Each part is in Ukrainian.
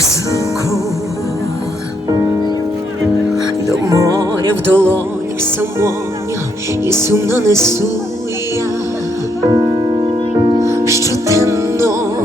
Високо до моря в долонях самоня і сумно несу я щоденно,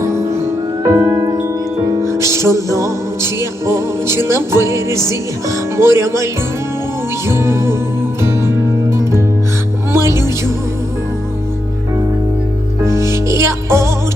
щоночі я очі на березі моря малюю.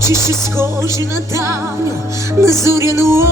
Очі, що схожі на давню, на зоряну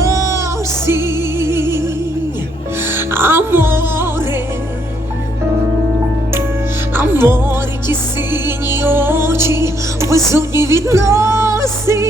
осінь, а море, а море ті сині очі безодні відносить, відносить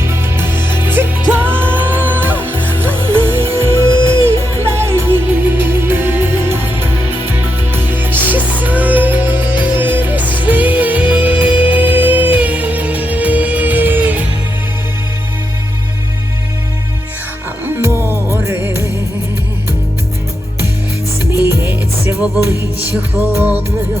в обличчя холодною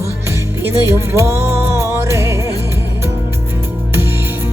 піною море.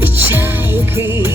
І чайки.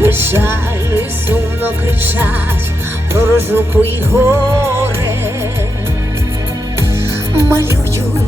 Печально і сумно кричать про розлуку і горе. Малюю.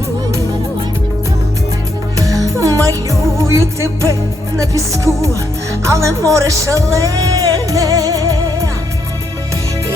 Малюю тебе на піску, але море шалене,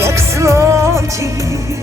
як злодій,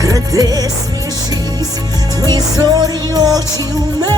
краде смішись, твої зорі очі у мене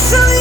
so